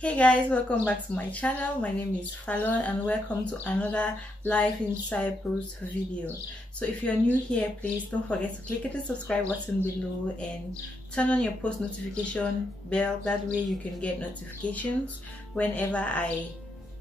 hey guys welcome back to my channel. My name is Falone and welcome to another life in Cyprus video. So if you're new here please don't forget to click the subscribe button below and turn on your post notification bell. That way you can get notifications whenever I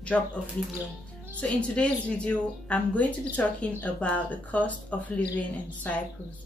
drop a video so in today's video I'm going to be talking about the cost of living in Cyprus.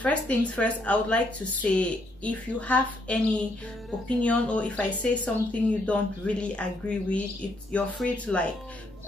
First things first i would like to say if you have any opinion or if i say something you don't really agree with it you're free to like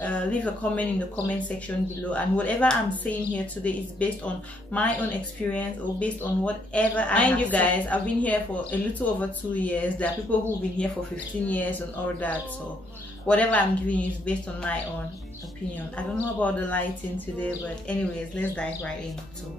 uh, leave a comment in the comment section below. And whatever i'm saying here today is based on my own experience or based on whatever i mind you guys i've been here for a little over two years. There are people who've been here for 15 years and all that so whatever i'm giving you is based on my own opinion. I don't know about the lighting today but anyways let's dive right into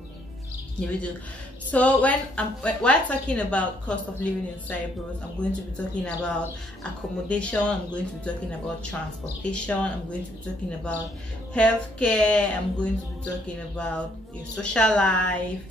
the video so when i'm while talking about cost of living in cyprus i'm going to be talking about accommodation i'm going to be talking about transportation i'm going to be talking about healthcare i'm going to be talking about your social life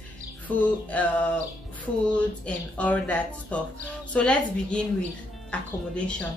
food uh, food and all that stuff. So let's begin with accommodation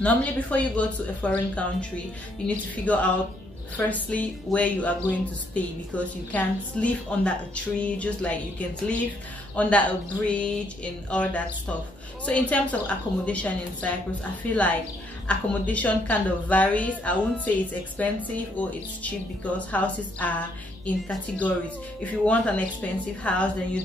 normally before you go to a foreign country you need to figure out firstly where you are going to stay because you can't live under a tree just like you can live under a bridge and all that stuff. So in terms of accommodation in cyprus i feel like accommodation kind of varies. I won't say it's expensive or it's cheap because houses are in categories. If you want an expensive house then you're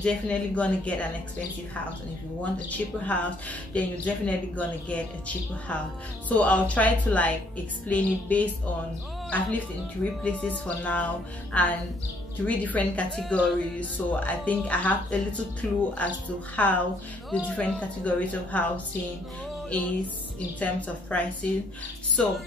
definitely gonna get an expensive house. And if you want a cheaper house then you're definitely gonna get a cheaper house. So i'll try to like explain it based on i've lived in three places for now and three different categories. So i think i have a little clue as to how the different categories of housing is in terms of pricing so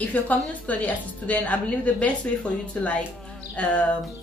if you're coming to study as a student i believe the best way for you to like um,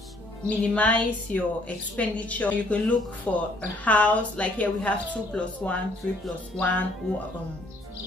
minimize your expenditure you can look for a house. Like here we have two plus one three plus one um,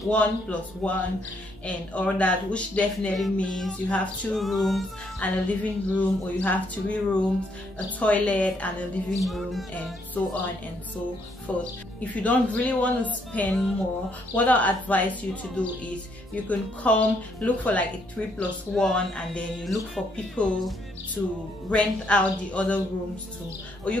one plus one and all that which definitely means you have two rooms and a living room or you have three rooms a toilet and a living room and so on and so forth. If you don't really want to spend more what i advise you to do is you can come look for like a three plus one and then you look for people to rent out the other rooms too or you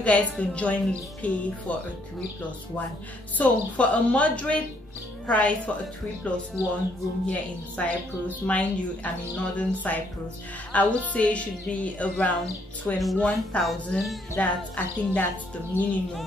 guys can join me pay for a three plus one. So for a moderate price for a 3 plus 1 room here in Cyprus. Mind you, I'm in northern Cyprus. I would say it should be around 21,000. That I think that's the minimum.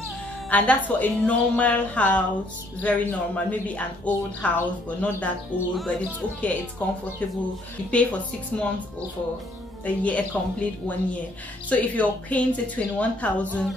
And that's for a normal house, very normal, maybe an old house, but not that old, but it's okay, it's comfortable. You pay for six months or for a year, a complete one year. So if you're paying say 21,000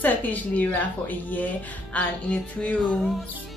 Turkish lira for a year and in a three rooms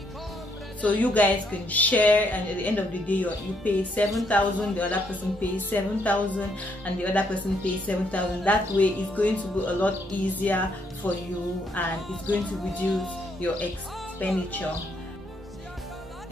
so you guys can share and at the end of the day you pay 7000 the other person pays 7000 and the other person pays 7000 that way it's going to be a lot easier for you and it's going to reduce your expenditure.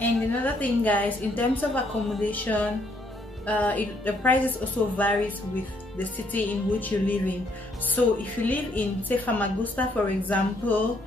And another thing guys in terms of accommodation uh, it, the prices also varies with the city in which you live in. So if you live in say Famagusta for example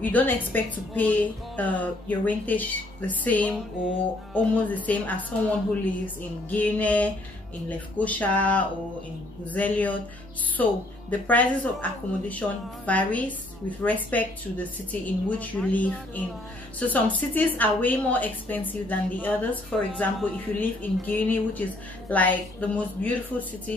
you don't expect to pay uh, your rentage the same or almost the same as someone who lives in Girne, in Lefkosia or in Güzelyurt. So the prices of accommodation varies with respect to the city in which you live in. So some cities are way more expensive than the others. For example, if you live in Girne, which is like the most beautiful city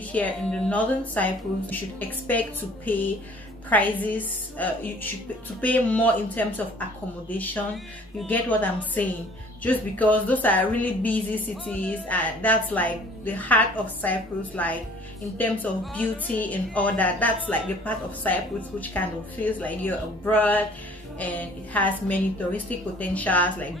here in the northern Cyprus, you should expect to pay prices uh, you should to pay more in terms of accommodation. You get what i'm saying? Just because those are really busy cities and that's like the heart of cyprus like in terms of beauty and all that that's like the part of cyprus which kind of feels like you're abroad and it has many touristic potentials like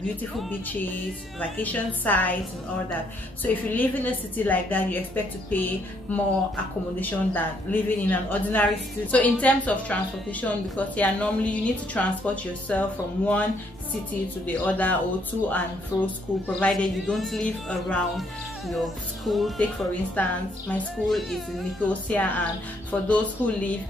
beautiful beaches vacation sites and all that. So if you live in a city like that you expect to pay more accommodation than living in an ordinary city. So in terms of transportation because yeah normally you need to transport yourself from one city to the other or to and fro school provided you don't live around your school. Take for instance my school is in nicosia and for those who live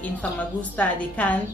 in famagusta they can't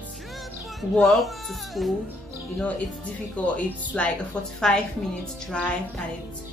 walk to school you know it's difficult. It's like a 45 minutes drive and it's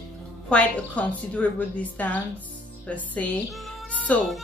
quite a considerable distance per se. So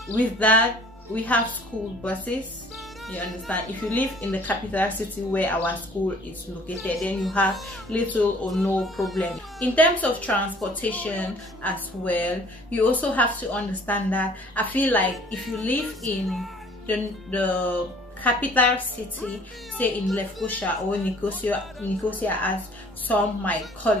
with that we have school buses. You understand? If you live in the capital city where our school is located then you have little or no problem. In terms of transportation as well you also have to understand that i feel like if you live in the, the capital city say in lefkosia or nicosia nicosia as some might call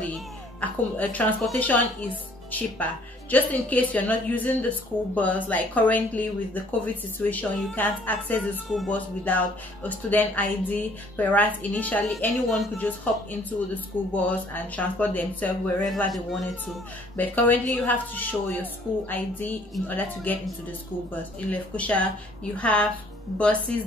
it uh, transportation is cheaper. Just in case you're not using the school bus like currently with the covid situation you can't access the school bus without a student id whereas initially anyone could just hop into the school bus and transport themselves wherever they wanted to. But currently you have to show your school id in order to get into the school bus. In lefkosia you have buses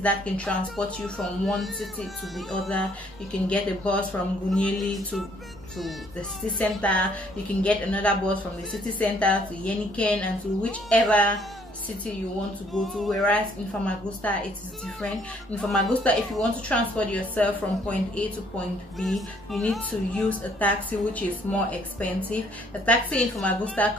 that can transport you from one city to the other. You can get a bus from Gunyeli to to the city center. You can get another bus from the city center to Yenikent and to whichever city you want to go to whereas in Famagusta it is different. In Famagusta if you want to transport yourself from point A to point B you need to use a taxi which is more expensive. A taxi in Famagusta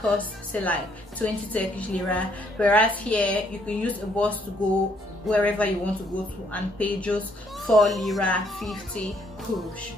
costs say like 20 Turkish lira whereas here you can use a bus to go wherever you want to go to and pay just 4 lira 50 kurush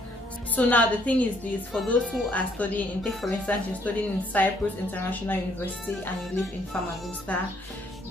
so now the thing is this for those who are studying in take for instance you're studying in cyprus international university and you live in famagusta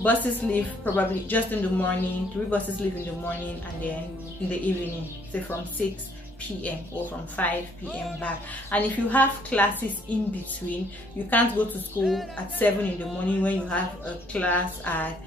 buses leave probably just in the morning three buses leave in the morning and then in the evening say from 6 p.m. or from 5 p.m. back and if you have classes in between you can't go to school at 7 in the morning when you have a class at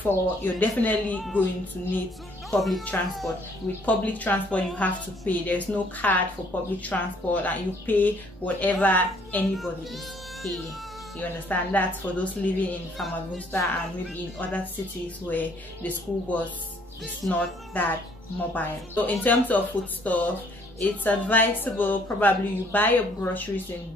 4 you're definitely going to need public transport. With public transport you have to pay. There's no card for public transport and you pay whatever anybody is paying. You understand? That's for those living in Famagusta and maybe in other cities where the school bus is not that mobile. So in terms of food stuff it's advisable. Probably you buy your groceries in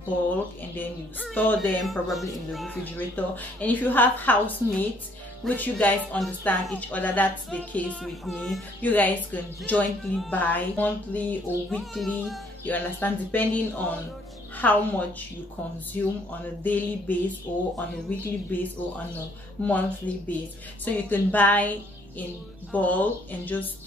bulk and then you store them probably in the refrigerator. And if you have housemates which you guys understand each other. That's the case with me. You guys can jointly buy monthly or weekly you understand depending on how much you consume on a daily base or on a weekly base or on a monthly base. So you can buy in bulk and just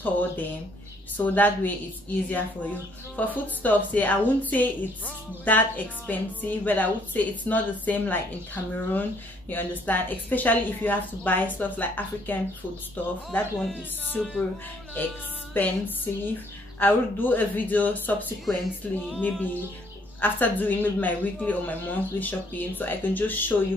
store them so that way it's easier for you. For foodstuffs yeah i wouldn't say it's that expensive but i would say it's not the same like in cameroon you understand? Especially if you have to buy stuff like african food stuff that one is super expensive. I will do a video subsequently maybe after doing maybe my weekly or my monthly shopping so i can just show you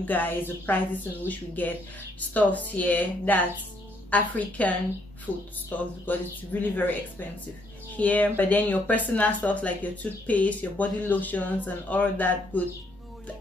guys the prices in which we get stuffs here that's african food stuff because it's really very expensive here. But then your personal stuff like your toothpaste your body lotions and all that good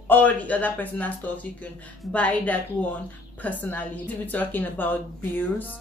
all the other personal stuff you can buy that one personally. To be talking about bills.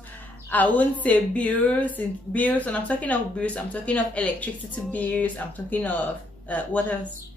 I won't say bills bills and I'm talking of bills I'm talking of electricity bills I'm talking of uh, what else?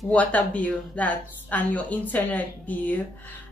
Water bill that's and your internet bill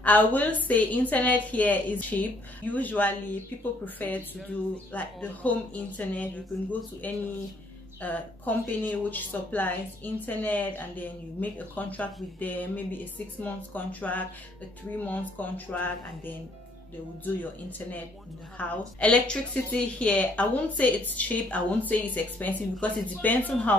i will say internet here is cheap. Usually people prefer to do like the home internet. You can go to any uh, company which supplies internet and then you make a contract with them maybe a six months contract a three months contract and then they will do your internet in the house. Electricity here i won't say it's cheap i won't say it's expensive because it depends on how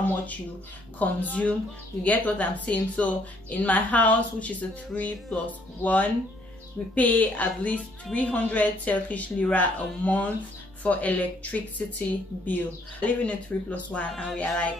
much you consume. You get what i'm saying? So in my house which is a three plus one we pay at least 300 Turkish lira a month for electricity bill. I live in a three plus one and we are like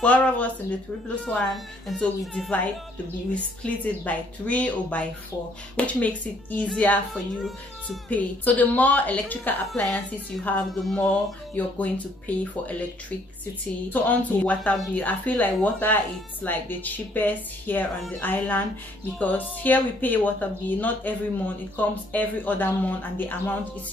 four of us in the three plus one and so we divide the bill we split it by three or by four which makes it easier for you to pay. So the more electrical appliances you have the more you're going to pay for electricity. So on to water bill. I feel like water is like the cheapest here on the island because here we pay water bill. Not every month it comes every other month and the amount is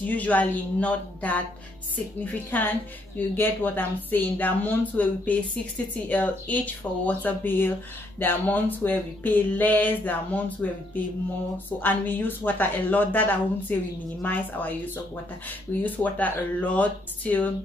usually not that significant. You get what i'm saying. There are months where we pay 60 tl each for water bill there are months where we pay less there are months where we pay more. So and we use water a lot. That i won't say we minimize our use of water. We use water a lot still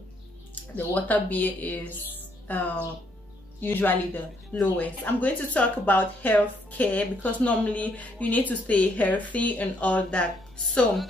the water bill is uh, usually the lowest. I'm going to talk about health care because normally you need to stay healthy and all that. So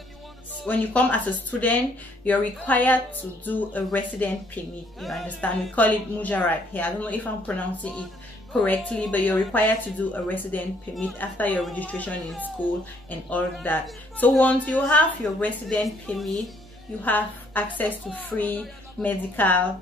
when you come as a student you're required to do a resident permit. You understand? We call it mujarab here. I don't know if i'm pronouncing it correctly but you're required to do a resident permit after your registration in school and all of that. So once you have your resident permit you have access to free medical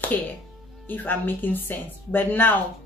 care if i'm making sense. But now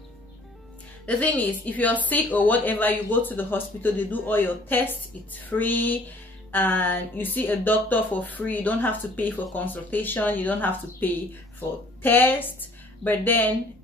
the thing is if you're sick or whatever you go to the hospital they do all your tests it's free and you see a doctor for free you don't have to pay for consultation you don't have to pay for tests. But then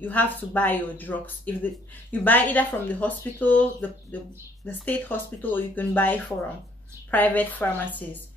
you have to buy your drugs. If the, you buy either from the hospital the, the, the state hospital or you can buy from private pharmacies.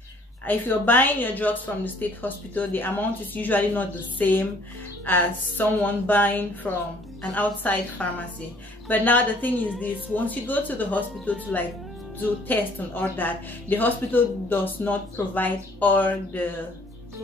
If you're buying your drugs from the state hospital the amount is usually not the same as someone buying from an outside pharmacy. But now the thing is this once you go to the hospital to like do tests and all that the hospital does not provide all the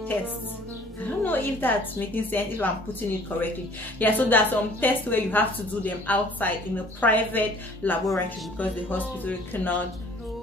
tests i don't know if that's making sense if i'm putting it correctly yeah so there's some tests where you have to do them outside in a private laboratory because the hospital cannot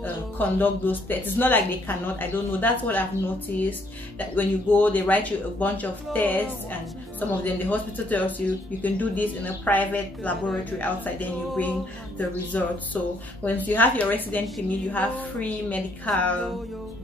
uh, conduct those tests. It's not like they cannot, I don't know. That's what I've noticed that when you go, they write you a bunch of tests, and some of them the hospital tells you you can do this in a private laboratory outside, then you bring the results. So once you have your resident permit, you have free medical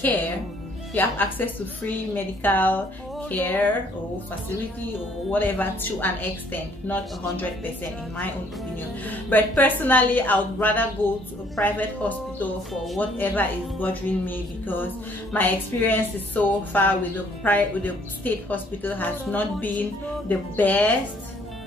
care you have access to free medical care or facility or whatever to an extent not a hundred percent in my own opinion. But personally i would rather go to a private hospital for whatever is bothering me because my experience is so far with the with the state hospital has not been the best.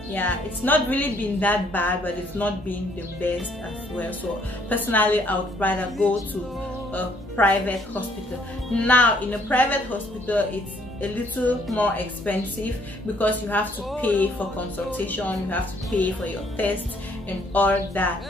Yeah it's not really been that bad but it's not been the best as well. So personally i would rather go to a private hospital. Now in a private hospital it's a little more expensive because you have to pay for consultation you have to pay for your tests and all that.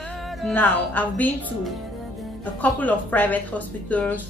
Now i've been to a couple of private hospitals.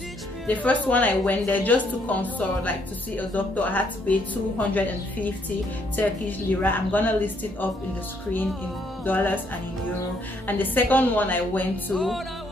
The first one i went there just to consult like to see a doctor i had to pay 250 turkish lira. I'm gonna list it up in the screen in dollars and in euro. And the second one i went to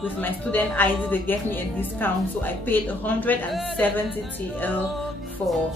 with my student id they gave me a discount so i paid 170 tl for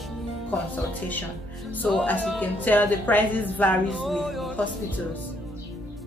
consultation. So as you can tell the prices varies with hospitals.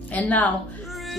And now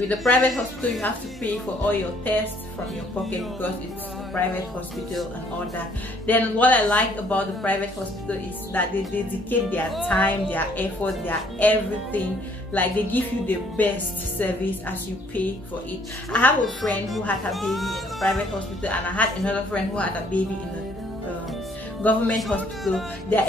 with the private hospital you have to pay for all your tests from your pocket because it's a private hospital and all that. Then what i like about the private hospital is that they dedicate their time their effort their everything. Like they give you the best service as you pay for it. I have a friend who had her baby in a private hospital and i had another friend who had a baby in a um, government hospital, their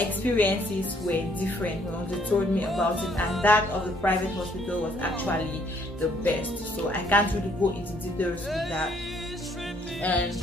experiences were different. Know, they told me about it, and that of the private hospital was actually the best. So I can't really go into details with that. And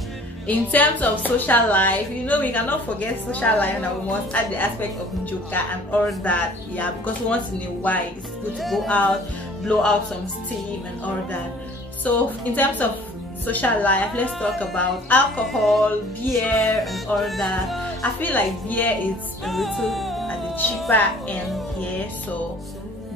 in terms of social life, you know, we cannot forget social life, and we must add the aspect of njoka and all that. Yeah, because once in a while, it's good to go out, blow out some steam, and all that. So in terms of social life let's talk about alcohol beer and all that i feel like beer is a little at the cheaper end here so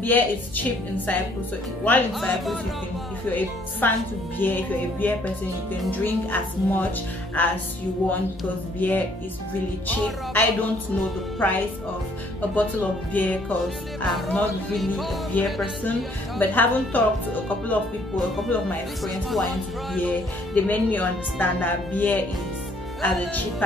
beer is cheap in Cyprus. So while in Cyprus, you can, if you're a fan to beer, if you're a beer person, you can drink as much as you want because beer is really cheap. I don't know the price of a bottle of beer because I'm not really a beer person. But having talked to a couple of people, a couple of my friends who are into beer, they made me understand that beer is at the cheaper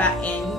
end.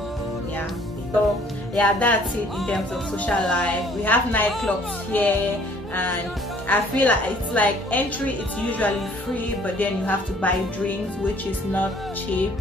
Yeah. So yeah that's it in terms of social life. We have nightclubs here and i feel like it's like entry it's usually free but then you have to buy drinks which is not cheap.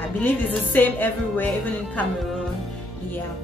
I believe it's the same everywhere even in cameroon. Yeah.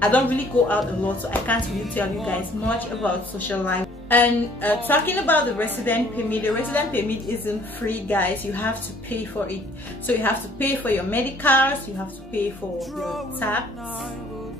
I don't really go out a lot so i can't really tell you guys much about social life and uh, talking about the resident permit the resident permit isn't free guys. You have to pay for it. So you have to pay for your medicals you have to pay for your tax.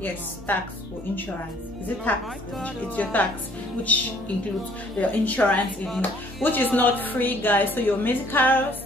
Yes tax or insurance. Is it tax? It's your tax which includes your insurance in which is not free guys. So your medicals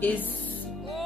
is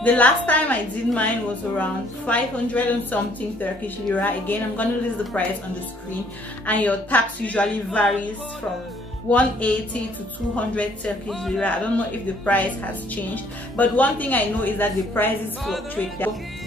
the last time i did mine was around 500 and something turkish lira. Again i'm going to list the price on the screen. And your tax usually varies from 180 to 200 turkish lira. I don't know if the price has changed but one thing i know is that the prices fluctuate.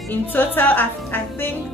In total i, I think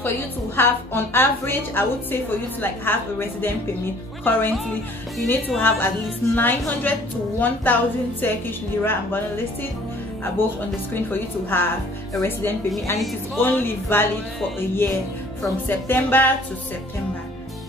for you to have on average i would say for you to like have a resident permit currently you need to have at least 900 to 1000 turkish lira. I'm gonna list it above on the screen for you to have a resident permit and it is only valid for a year from september to september.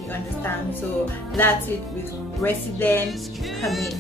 You understand? So that's it with resident permit.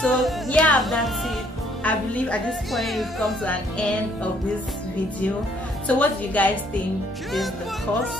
So yeah that's it. I believe at this point we've come to an end of this video. So what do you guys think is the cost?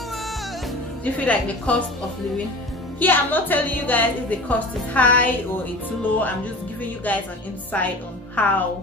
Do you feel like the cost of living? Here i'm not telling you guys if the cost is high or it's low. I'm just giving you guys an insight on how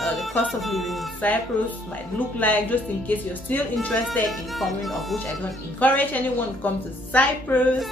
uh, the cost of living in Cyprus might look like just in case you're still interested in coming of which I don't encourage anyone to come to Cyprus.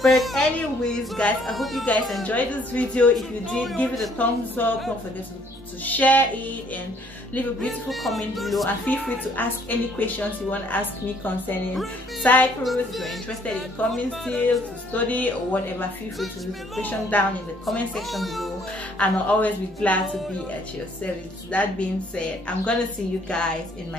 But anyways guys i hope you guys enjoyed this video. If you did give it a thumbs up. Don't forget to, to share it and leave a beautiful comment below and feel free to ask any questions you want to ask me concerning cyprus if you're interested in coming still to study or whatever feel free to leave a question down in the comment section below. And i'll always be glad to be at your service. That being said i'm gonna see you guys in my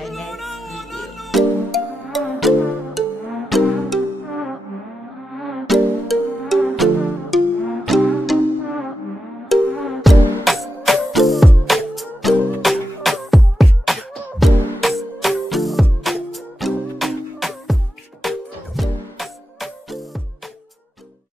next video